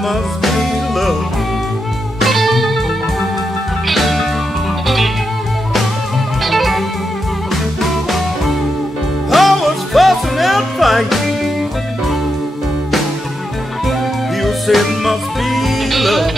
must be love. I was fussing and fighting. People say it must be love.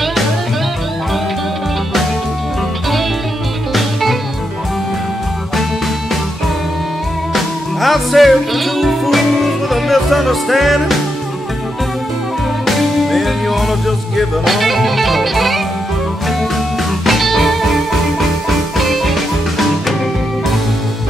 I say two fools with a misunderstanding. Man, you ought to just give it on.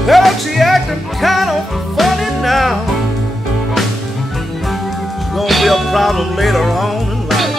Well, she acting kind of funny now. She's gonna be a problem later on in life.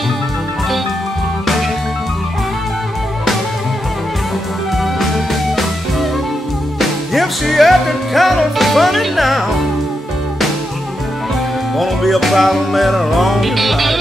If she acting kind of funny now, gonna be a problem later on in life.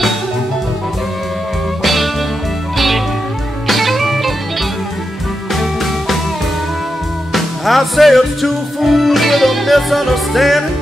I say it's two fools with a misunderstanding.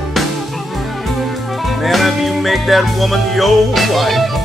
Man, if you make that woman your wife.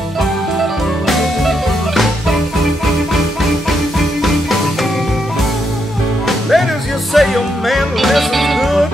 Ladies, you say your man listens good.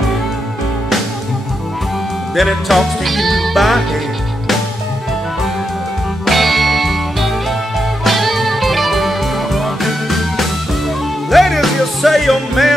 Then it talks to you by hand. Ladies, you say your man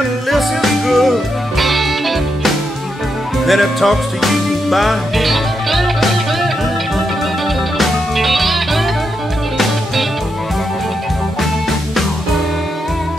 Then it talks to you by hand.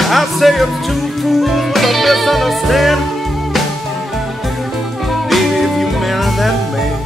I say it's two fools with a misunderstanding. Baby, if you marry that man.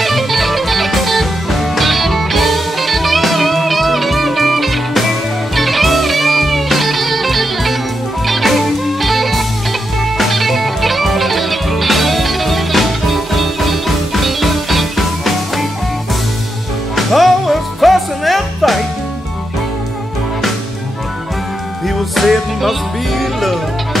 People say it must be love.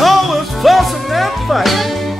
Always fussing and fighting.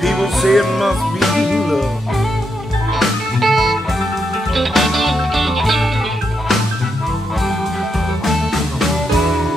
People say it must be love.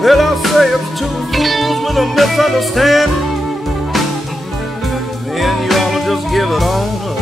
Well, I say it's two fools with a misunderstanding. Man, you ought to just give it on up.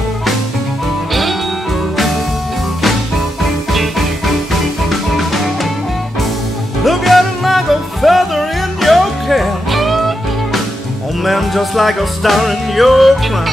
Just like a star in your crown.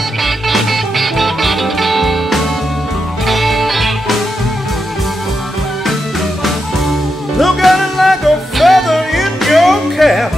Look at it like a feather in your cap.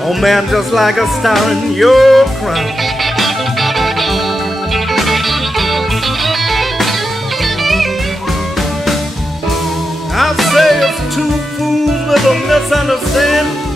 Oh man, just like a star in your crown. I say it's two fools with a misunderstanding.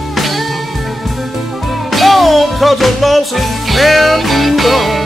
Oh, cause a lost man moved on.